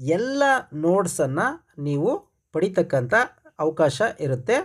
ಎಲ್ಲ ನೋಟ್ಸನ್ನು ನೀವು ಪಡಿತಕ್ಕಂಥ ಅವಕಾಶ ಇರುತ್ತೆ.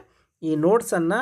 ಈ ನೋಟ್ಸನ್ನು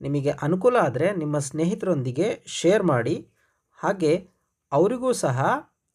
ನಿಮಗೆ ಅನುಕೂಲ ಆದರೆ ನಿಮ್ಮ ಸ್ನೇಹಿತರೊಂದಿಗೆ ಶೇರ್ ಮಾಡಿ. ಹಾಗೆ ಅವರಿಗೂ ಸಹ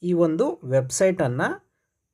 ಈ ಒಂದು ವೆಬ್ಸೈಟನ್ನು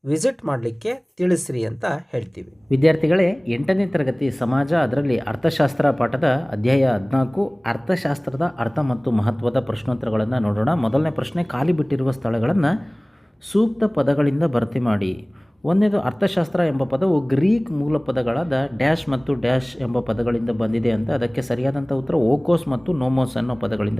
ವಿಸಿಟ್ ಮಾಡಲಿಕ್ಕೆ ತಿಳಿಸ್ರಿ ಅಂತ ಹೇಳ್ತೀವಿ. ವಿದ್ಯಾರ್ಥಿಗಳೇ, ಎಂಟನೇ ತರಗತಿ ಸಮಾಜ ಅದರಲ್ಲಿ ಅರ್ಥಶಾಸ್ತ್ರ ಪಾಠದ ಅಧ್ಯಾಯ ಹದಿನಾಲ್ಕು, ಅರ್ಥಶಾಸ್ತ್ರದ ಅರ್ಥ ಮತ್ತು ಮಹತ್ವದ ಪ್ರಶ್ನೋತ್ತರಗಳನ್ನು ನೋಡೋಣ. ಮೊದಲನೇ ಪ್ರಶ್ನೆ, ಖಾಲಿ ಬಿಟ್ಟಿರುವ ಸ್ಥಳಗಳನ್ನು ಸೂಕ್ತ ಪದಗಳಿಂದ ಭರ್ತಿ ಮಾಡಿ. ಒಂದನೇದು ಅರ್ಥಶಾಸ್ತ್ರ ಎಂಬ ಪದವು ಗ್ರೀಕ್ ಮೂಲ ಪದಗಳಾದ ಡ್ಯಾಶ್ ಮತ್ತು ಡ್ಯಾಶ್ ಎಂಬ ಪದಗಳಿಂದ ಬಂದಿದೆ ಅಂತ. ಅದಕ್ಕೆ ಸರಿಯಾದಂಥ ಉತ್ತರ ಓಕೋಸ್ ಮತ್ತು ನೋಮೋಸ್ ಅನ್ನೋ ಪದಗಳಿಂದ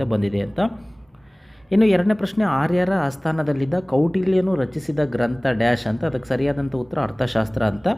ಬಂದಿದೆ ಅಂತ. ಇನ್ನು ಎರಡನೇ ಪ್ರಶ್ನೆ, ಆರ್ಯರ ಆಸ್ಥಾನದಲ್ಲಿದ್ದ ಕೌಟಿಲ್ಯನು ರಚಿಸಿದ ಗ್ರಂಥ ಡ್ಯಾಶ್ ಅಂತ. ಅದಕ್ಕೆ ಸರಿಯಾದಂಥ ಉತ್ತರ ಅರ್ಥಶಾಸ್ತ್ರ ಅಂತ.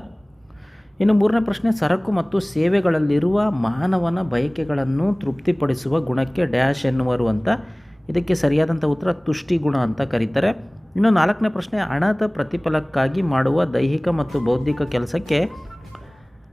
ಇನ್ನು ಮೂರನೇ ಪ್ರಶ್ನೆ, ಸರಕು ಮತ್ತು ಸೇವೆಗಳಲ್ಲಿರುವ ಮಾನವನ ಬಯಕೆಗಳನ್ನು ತೃಪ್ತಿಪಡಿಸುವ ಗುಣಕ್ಕೆ ಡ್ಯಾಶ್ ಎನ್ನುವರು ಅಂತ. ಇದಕ್ಕೆ ಸರಿಯಾದಂಥ ಉತ್ತರ ತುಷ್ಟಿ ಗುಣ ಅಂತ ಕರೀತಾರೆ. ಇನ್ನು ನಾಲ್ಕನೇ ಪ್ರಶ್ನೆ ಹಣದ ಪ್ರತಿಫಲಕ್ಕಾಗಿ ಮಾಡುವ ದೈಹಿಕ ಮತ್ತು ಬೌದ್ಧಿಕ ಕೆಲಸಕ್ಕೆ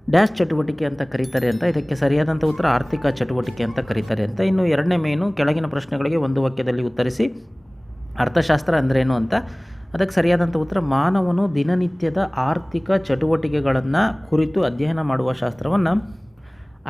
ಡ್ಯಾಶ್ ಚಟುವಟಿಕೆ ಅಂತ ಕರೀತಾರೆ ಅಂತ, ಇದಕ್ಕೆ ಸರಿಯಾದಂಥ ಉತ್ತರ ಆರ್ಥಿಕ ಚಟುವಟಿಕೆ ಅಂತ ಕರೀತಾರೆ ಅಂತ. ಇನ್ನು ಎರಡನೇ ಮೇನು, ಕೆಳಗಿನ ಪ್ರಶ್ನೆಗಳಿಗೆ ಒಂದು ವಾಕ್ಯದಲ್ಲಿ ಉತ್ತರಿಸಿ, ಅರ್ಥಶಾಸ್ತ್ರ ಅಂದ್ರೇನು ಅಂತ. ಅದಕ್ಕೆ ಸರಿಯಾದಂಥ ಉತ್ತರ, ಮಾನವನು ದಿನನಿತ್ಯದ ಆರ್ಥಿಕ ಚಟುವಟಿಕೆಗಳನ್ನು ಕುರಿತು ಅಧ್ಯಯನ ಮಾಡುವ ಶಾಸ್ತ್ರವನ್ನು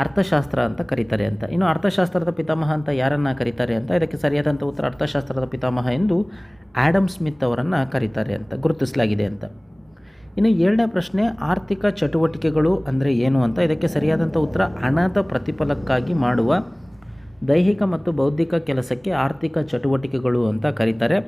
ಅರ್ಥಶಾಸ್ತ್ರ ಅಂತ ಕರೀತಾರೆ ಅಂತ. ಇನ್ನು ಅರ್ಥಶಾಸ್ತ್ರದ ಪಿತಾಮಹ ಅಂತ ಯಾರನ್ನು ಕರೀತಾರೆ ಅಂತ? ಇದಕ್ಕೆ ಸರಿಯಾದಂಥ ಉತ್ತರ ಅರ್ಥಶಾಸ್ತ್ರದ ಪಿತಾಮಹ ಎಂದು ಆ್ಯಡಮ್ ಸ್ಮಿತ್ ಅವರನ್ನು ಕರೀತಾರೆ ಅಂತ, ಗುರುತಿಸಲಾಗಿದೆ ಅಂತ. ಇನ್ನು ಏಳನೇ ಪ್ರಶ್ನೆ, ಆರ್ಥಿಕ ಚಟುವಟಿಕೆಗಳು ಅಂದರೆ ಏನು ಅಂತ? ಇದಕ್ಕೆ ಸರಿಯಾದಂಥ ಉತ್ತರ ಹಣದ ಪ್ರತಿಫಲಕ್ಕಾಗಿ ಮಾಡುವ ದೈಹಿಕ ಮತ್ತು ಬೌದ್ಧಿಕ ಕೆಲಸಕ್ಕೆ ಆರ್ಥಿಕ ಚಟುವಟಿಕೆಗಳು ಅಂತ ಕರೀತಾರೆ.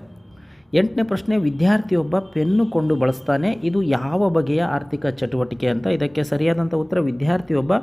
ಎಂಟನೇ ಪ್ರಶ್ನೆ, ವಿದ್ಯಾರ್ಥಿಯೊಬ್ಬ ಪೆನ್ನು ಕೊಂಡು ಬಳಸ್ತಾನೆ, ಇದು ಯಾವ ಬಗೆಯ ಆರ್ಥಿಕ ಚಟುವಟಿಕೆ ಅಂತ? ಇದಕ್ಕೆ ಸರಿಯಾದಂಥ ಉತ್ತರ, ವಿದ್ಯಾರ್ಥಿಯೊಬ್ಬ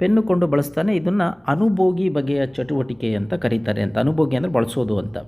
ಪೆನ್ನು ಕೊಂಡು ಬಳಸ್ತಾನೆ, ಇದನ್ನು ಅನುಭೋಗಿ ಬಗೆಯ ಚಟುವಟಿಕೆ ಅಂತ ಕರೀತಾರೆ ಅಂತ. ಅನುಭೋಗಿ ಅಂದರೆ ಬಳಸೋದು ಅಂತ.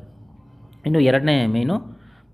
ಇನ್ನು ಎರಡನೇ ಮೇನು,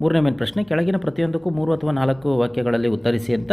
ಮೂರನೇ ಮೇನ್ ಪ್ರಶ್ನೆ, ಕೆಳಗಿನ ಪ್ರತಿಯೊಂದಕ್ಕೂ ಮೂರು ಅಥವಾ ನಾಲ್ಕು ವಾಕ್ಯಗಳಲ್ಲಿ ಉತ್ತರಿಸಿ ಅಂತ.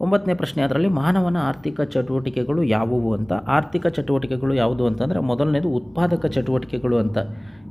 ಒಂಬತ್ತನೇ ಪ್ರಶ್ನೆ ಅದರಲ್ಲಿ, ಮಾನವನ ಆರ್ಥಿಕ ಚಟುವಟಿಕೆಗಳು ಯಾವುವು ಅಂತ. ಆರ್ಥಿಕ ಚಟುವಟಿಕೆಗಳು ಯಾವುದು ಅಂತಂದರೆ, ಮೊದಲನೇದು ಉತ್ಪಾದಕ ಚಟುವಟಿಕೆಗಳು ಅಂತ.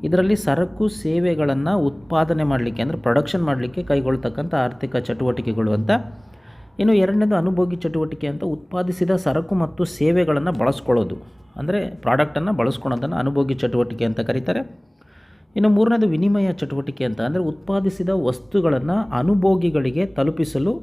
ಇದರಲ್ಲಿ ಸರಕು ಸೇವೆಗಳನ್ನು ಉತ್ಪಾದನೆ ಮಾಡಲಿಕ್ಕೆ ಅಂದರೆ ಪ್ರೊಡಕ್ಷನ್ ಮಾಡಲಿಕ್ಕೆ ಕೈಗೊಳ್ತಕ್ಕಂಥ ಆರ್ಥಿಕ ಚಟುವಟಿಕೆಗಳು ಅಂತ. ಇನ್ನು ಎರಡನೇದು ಅನುಭೋಗಿ ಚಟುವಟಿಕೆ ಅಂತ ಉತ್ಪಾದಿಸಿದ ಸರಕು ಮತ್ತು ಸೇವೆಗಳನ್ನು ಬಳಸ್ಕೊಳ್ಳೋದು. ಅಂದರೆ ಪ್ರಾಡಕ್ಟನ್ನು ಬಳಸ್ಕೊಳೋದನ್ನು ಅನುಭೋಗಿ ಚಟುವಟಿಕೆ ಅಂತ ಕರೀತಾರೆ. ಇನ್ನು ಮೂರನೇದು ವಿನಿಮಯ ಚಟುವಟಿಕೆ ಅಂತ ಅಂದರೆ ಉತ್ಪಾದಿಸಿದ ವಸ್ತುಗಳನ್ನು ಅನುಭೋಗಿಗಳಿಗೆ ತಲುಪಿಸಲು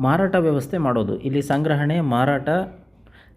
ಮಾರಾಟ ವ್ಯವಸ್ಥೆ ಮಾಡೋದು. ಇಲ್ಲಿ ಸಂಗ್ರಹಣೆ, ಮಾರಾಟ,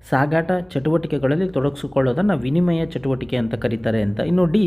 ಸಾಗಾಟ ಚಟುವಟಿಕೆಗಳಲ್ಲಿ ತೊಡಗಿಸಿಕೊಳ್ಳೋದನ್ನು ವಿನಿಮಯ ಚಟುವಟಿಕೆ ಅಂತ ಕರೀತಾರೆ ಅಂತ. ಇನ್ನು ಡಿ,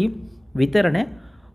ವಿತರಣೆ.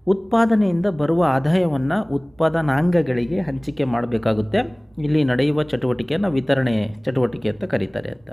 ಉತ್ಪಾದನೆಯಿಂದ ಬರುವ ಆದಾಯವನ್ನು ಉತ್ಪಾದನಾಂಗಗಳಿಗೆ ಹಂಚಿಕೆ ಮಾಡಬೇಕಾಗುತ್ತೆ. ಇಲ್ಲಿ ನಡೆಯುವ ಚಟುವಟಿಕೆಯನ್ನು ವಿತರಣೆ ಚಟುವಟಿಕೆ ಅಂತ ಕರೀತಾರೆ ಅಂತ.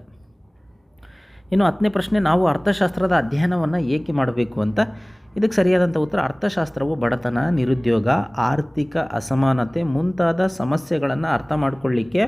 ಇನ್ನು ಹತ್ತನೇ ಪ್ರಶ್ನೆ, ನಾವು ಅರ್ಥಶಾಸ್ತ್ರದ ಅಧ್ಯಯನವನ್ನು ಏಕೆ ಮಾಡಬೇಕು ಅಂತ? ಇದಕ್ಕೆ ಸರಿಯಾದಂಥ ಉತ್ತರ, ಅರ್ಥಶಾಸ್ತ್ರವು ಬಡತನ, ನಿರುದ್ಯೋಗ, ಆರ್ಥಿಕ ಅಸಮಾನತೆ ಮುಂತಾದ ಸಮಸ್ಯೆಗಳನ್ನು ಅರ್ಥ ಮಾಡಿಕೊಳ್ಳಿಕ್ಕೆ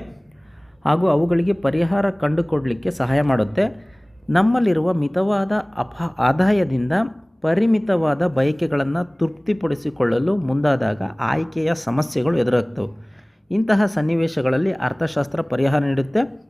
ಹಾಗೂ ಅವುಗಳಿಗೆ ಪರಿಹಾರ ಕಂಡುಕೊಡಲಿಕ್ಕೆ ಸಹಾಯ ಮಾಡುತ್ತೆ. ನಮ್ಮಲ್ಲಿರುವ ಮಿತವಾದ ಅಪ, ಆದಾಯದಿಂದ ಪರಿಮಿತವಾದ ಬಯಕೆಗಳನ್ನು ತೃಪ್ತಿಪಡಿಸಿಕೊಳ್ಳಲು ಮುಂದಾದಾಗ ಆಯ್ಕೆಯ ಸಮಸ್ಯೆಗಳು ಎದುರಾಗ್ತವೆ. ಇಂತಹ ಸನ್ನಿವೇಶಗಳಲ್ಲಿ ಅರ್ಥಶಾಸ್ತ್ರ ಪರಿಹಾರ ನೀಡುತ್ತೆ.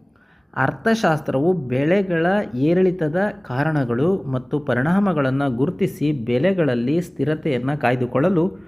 ಅರ್ಥಶಾಸ್ತ್ರವು ಬೆಳೆಗಳ ಏರಿಳಿತದ ಕಾರಣಗಳು ಮತ್ತು ಪರಿಣಾಮಗಳನ್ನು ಗುರುತಿಸಿ ಬೆಲೆಗಳಲ್ಲಿ ಸ್ಥಿರತೆಯನ್ನು ಕಾಯ್ದುಕೊಳ್ಳಲು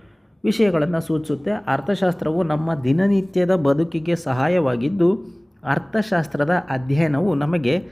ವಿಷಯಗಳನ್ನು ಸೂಚಿಸುತ್ತೆ. ಅರ್ಥಶಾಸ್ತ್ರವು ನಮ್ಮ ದಿನನಿತ್ಯದ ಬದುಕಿಗೆ ಸಹಾಯವಾಗಿದ್ದು, ಅರ್ಥಶಾಸ್ತ್ರದ ಅಧ್ಯಯನವು ನಮಗೆ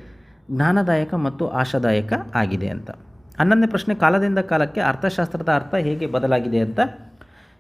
ಜ್ಞಾನದಾಯಕ ಮತ್ತು ಆಶಾದಾಯಕ ಆಗಿದೆ ಅಂತ. ಹನ್ನೊಂದನೇ ಪ್ರಶ್ನೆ ಕಾಲದಿಂದ ಕಾಲಕ್ಕೆ ಅರ್ಥಶಾಸ್ತ್ರದ ಅರ್ಥ ಹೇಗೆ ಬದಲಾಗಿದೆ ಅಂತ.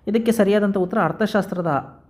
ಇದಕ್ಕೆ ಸರಿಯಾದಂಥ ಉತ್ತರ ಅರ್ಥಶಾಸ್ತ್ರದ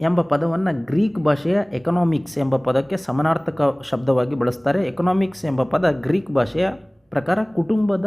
ಎಂಬ ಪದವನ್ನು ಗ್ರೀಕ್ ಭಾಷೆಯ ಎಕನಾಮಿಕ್ಸ್ ಎಂಬ ಪದಕ್ಕೆ ಸಮಾನಾರ್ಥಕ ಶಬ್ದವಾಗಿ ಬಳಸ್ತಾರೆ. ಎಕನಾಮಿಕ್ಸ್ ಎಂಬ ಪದ ಗ್ರೀಕ್ ಭಾಷೆಯ ಪ್ರಕಾರ ಕುಟುಂಬದ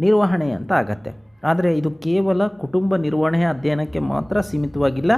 ನಿರ್ವಹಣೆ ಅಂತ ಆಗತ್ತೆ. ಆದರೆ ಇದು ಕೇವಲ ಕುಟುಂಬ ನಿರ್ವಹಣೆಯ ಅಧ್ಯಯನಕ್ಕೆ ಮಾತ್ರ ಸೀಮಿತವಾಗಿಲ್ಲ.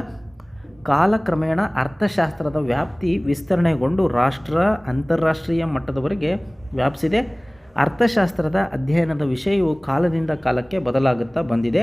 ಕಾಲಕ್ರಮೇಣ ಅರ್ಥಶಾಸ್ತ್ರದ ವ್ಯಾಪ್ತಿ ವಿಸ್ತರಣೆಗೊಂಡು ರಾಷ್ಟ್ರ ಅಂತಾರಾಷ್ಟ್ರೀಯ ಮಟ್ಟದವರೆಗೆ ವ್ಯಾಪಿಸಿದೆ. ಅರ್ಥಶಾಸ್ತ್ರದ ಅಧ್ಯಯನದ ವಿಷಯವು ಕಾಲದಿಂದ ಕಾಲಕ್ಕೆ ಬದಲಾಗುತ್ತಾ ಬಂದಿದೆ.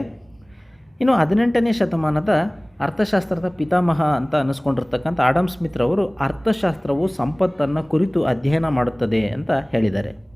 ಇನ್ನು ಹದಿನೆಂಟನೇ ಶತಮಾನದ ಅರ್ಥಶಾಸ್ತ್ರದ ಪಿತಾಮಹ ಅಂತ ಅನ್ನಿಸ್ಕೊಂಡಿರ್ತಕ್ಕಂಥ ಆಡಮ್ ಸ್ಮಿತ್ ರವರು ಅರ್ಥಶಾಸ್ತ್ರವು ಸಂಪತ್ತನ್ನು ಕುರಿತು ಅಧ್ಯಯನ ಮಾಡುತ್ತದೆ ಅಂತ ಹೇಳಿದ್ದಾರೆ.